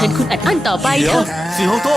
เชิญคุณอัดอั้นต่อไปเดี๋เถยวอะซีโฮโต้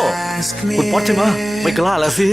คุณป๊อตใช่ไหมไม่กล้าแล้วสิ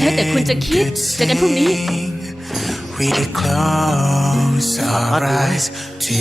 แล้วแต่คุณจะคิดเจอกันพรุ่งนี้ We did close our eyes to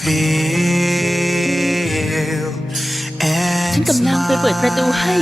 feel ฉัน and กำลังไปเปิดประตูให้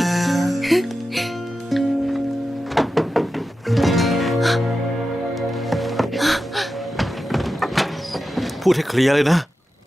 พูดให้เคลียร์เลยนะ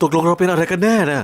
ตกลงเราเป็นอะไรกันแน่นะ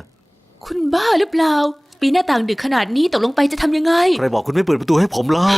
คุณบ้าหรือเปล่า ปีหน้าต่างดึกขนาดนี้ตกลงไปจะทำยังไง ใครบอกคุณไม่เปิดประตูให้ผมเล่า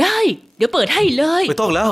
ได้ เดี๋ยวเปิดให้เลย ไม่ต้องแล้ว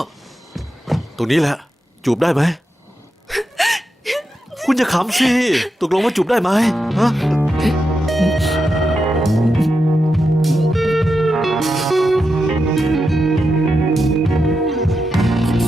ตรงนี้แหละ จูบได้ไหม คุณจะขำสิตกลงว่าจูบได้ไหมฮะ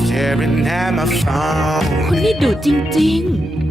staring at my phone, คุณนี่ดุจริง waiting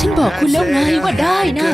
ฉันบอกคุณแล้วไงว่าได้นะ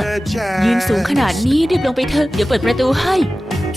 ยืนสูงขนาดนี้รีบลงไปเถอะเดี๋ยวเปิดประตูให้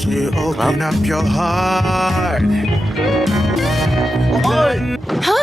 To open up your heart. ฮะ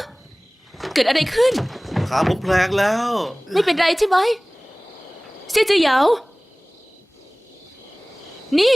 เกิดอะไรขึ้น ขาผมแพลงแล้ว ไม่เป็นไรใช่ไหมเสี่ยจือเหยานี่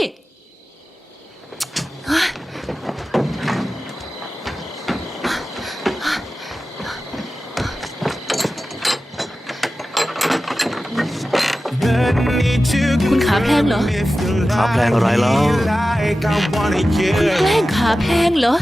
ขาแพลงอะไรแล้ว Like I wanna hear แกล้งขาแพงเหรอ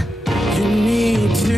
You need to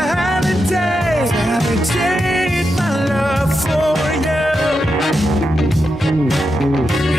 validate, validate my love for you.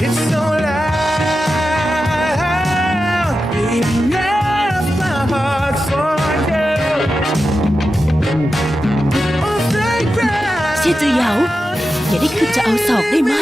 It's so loud, beating up my heart for you. Oh, thank God. เสี่ยจือเหยาอย่าได้ขึ้นจะเอาศอกได้ไหม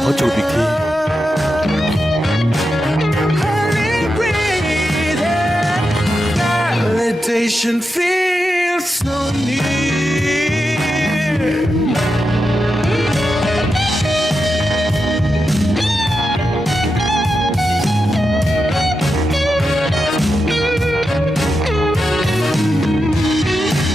ขาจูบอีกที hardly breathing. Validation feels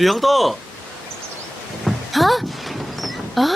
เสียงโต้ฮะอ๋อ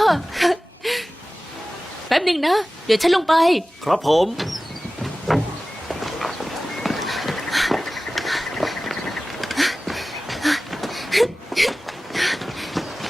แป๊บหนึ่งนะ เดี๋ยวฉันลงไป ครับผม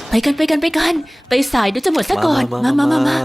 ไปกันไปกันไปกัน ไปสายเดี๋ยวจะหมดซะก่อน มามามามา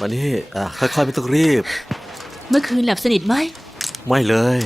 มานี่อะค่อยๆไม่ต้องรีบ เมื่อคืนหลับสนิทไหม ไม่เลย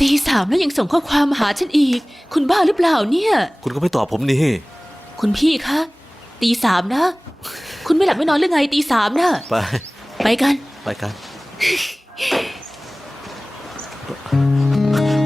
ตีสามแล้วยังส่งข้อความมาหาฉันอีก คุณบ้าหรือเปล่าเนี่ย คุณก็ไม่ตอบผมนี่ คุณพี่คะตีสามนะ คุณไม่หลับไม่นอนหรือไงตีสามนะไป ไปกัน ไปกัน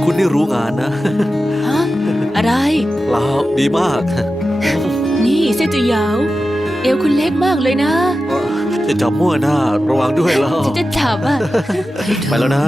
คุณนี่รู้งานนะฮะอะไรลาวดีมาก นี่เซจือเหยาเอวคุณเล็กมากเลยนะ จะจับมั่วหน้าระวังด้วยแล้วฉันจะจับอะ ไปแล้วนะ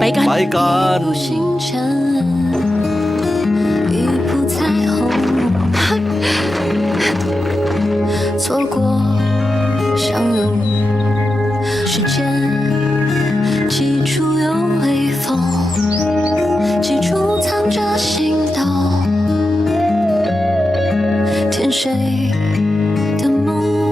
ไปกัน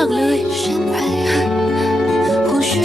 างมากเลย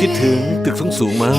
คิดถึงตึกสูงๆมา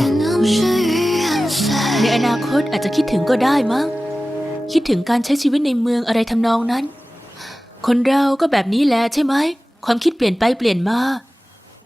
ในอนาคตอาจจะคิดถึงก็ได้มั้ง คิดถึงการใช้ชีวิตในเมืองอะไรทำนองนั้น คนเราก็แบบนี้แหละใช่ไหม ความคิดเปลี่ยนไปเปลี่ยนมา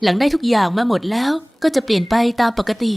หลังได้ทุกอย่างมาหมดแล้วก็จะเปลี่ยนไปตามปกติ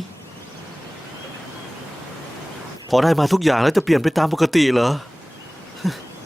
พอได้มาทุกอย่างแล้วจะเปลี่ยนไปตามปกติเหรอ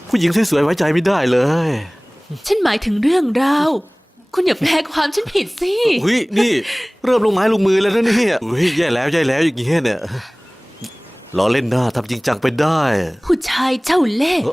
ผู้หญิงสวยๆไว้ใจไม่ได้เลย ฉันหมายถึงเรื่องราว คุณอย่าแปลความฉันผิดสิ อุ้ยนี่ เริ่มลงไม้ลงมือแล้วนะเนี่ยอุ้ยแย่แล้วแย่แล้วอย่างเงี้ยเนี่ยล้อเล่นหน้าทำจริงจังไปได้ ผู้ชายเจ้าเล่ห์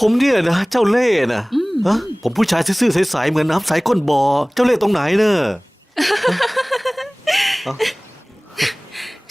ผมเนี่ยนะเจ้าเล่ห์นะฮะผมผู้ชายซื่อๆใสๆเหมือนน้ำใสก้นบ่อเจ้าเล่ห์ตรงไหนเนอะ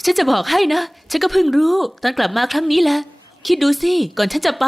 ฉันจะบอกให้นะ ฉันก็เพิ่งรู้ ตอนกลับมาครั้งนี้แหละ คิดดูสิ ก่อนฉันจะไป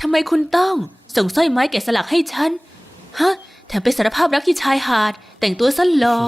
ทำไมคุณต้อง ส่งสร้อยไม้แกะสลักให้ฉัน ฮะ แถมไปสารภาพรักที่ชายหาด แต่งตัวสั้นหลอ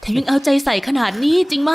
แถมยังเอาใจใส่ขนาดนี้จริงไหม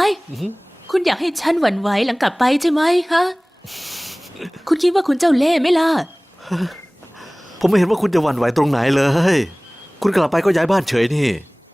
คุณอยากให้ฉันหวั่นไหวหลังกลับไปใช่ไหมฮะ คุณคิดว่าคุณเจ้าเล่ห์ไหมล่ะ ผมไม่เห็นว่าคุณจะหวั่นไหวตรงไหนเลย คุณกลับไปก็ย้ายบ้านเฉยนี่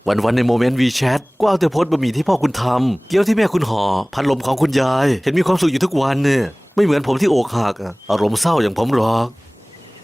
วันๆในโมเมนต์วีแชทก็เอาแต่โพสต์บะหมี่ที่พ่อคุณทำเกี๊ยวที่แม่คุณห่อพัดลมของคุณยาย เห็นมีความสุขอยู่ทุกวันเนี่ย ไม่เหมือนผมที่อกหักอะอารมณ์เศร้าอย่างผมหรอก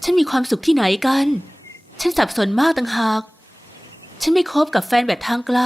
ฉันมีความสุขที่ไหนกัน ฉันสับสนมากต่างหาก ฉันไม่คบกับแฟนแบบทางไกล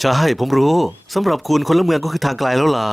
ใช่ผมรู้สำหรับคุณคนละเมืองก็คือทางไกลแล้วล่ะ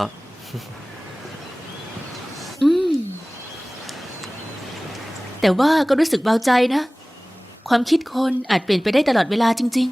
แต่ว่าก็รู้สึกเบาใจนะ ความคิดคนอาจเปลี่ยนไปได้ตลอดเวลาจริง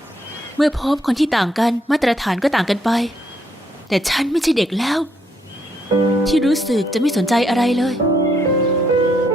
ๆ เมื่อพบคนที่ต่างกันมาตรฐานก็ต่างกันไป แต่ฉันไม่ใช่เด็กแล้ว ที่รู้สึกจะไม่สนใจอะไรเลย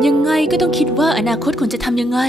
ยังไงก็ต้องคิดว่าอนาคตควรจะทำยังไง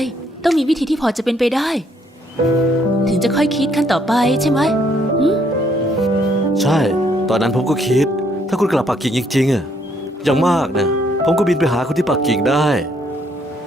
ต้องมีวิธีที่พอจะเป็นไปได้ ถึงจะค่อยคิดขั้นต่อไปใช่ไหมใช่ ตอนนั้นผมก็คิด ถ้าคุณกลับปักกิ่งจริงๆอะอย่างมากนะผมก็บินไปหาคุณที่ปักกิ่งได้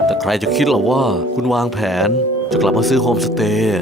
แต่ใครจะคิดหรอว่าคุณวางแผน จะกลับมาซื้อโฮมสเตย์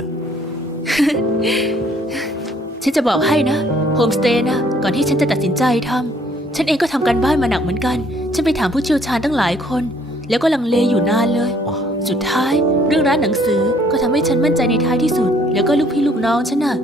ฉันจะบอกให้นะโฮมสเตย์นะก่อนที่ฉันจะตัดสินใจทำฉันเองก็ทำการบ้านมาหนักเหมือนกัน ฉันไปถามผู้เชี่ยวชาญตั้งหลายคน แล้วก็ลังเลอยู่นานเลย อ๋อ สุดท้ายเรื่องร้านหนังสือก็ทำให้ฉันมั่นใจในท้ายที่สุด แล้วก็ลูกพี่ลูกน้องฉันน่ะ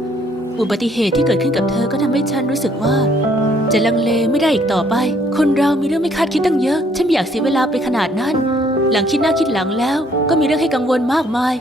อุบัติเหตุที่เกิดขึ้นกับเธอก็ทำให้ฉันรู้สึกว่า จะลังเลไม่ได้อีกต่อไป คนเรามีเรื่องไม่คาดคิดตั้งเยอะ ฉันไม่อยากเสียเวลาไปขนาดนั้น หลังคิดหน้าคิดหลังแล้ว ก็มีเรื่องให้กังวลมากมาย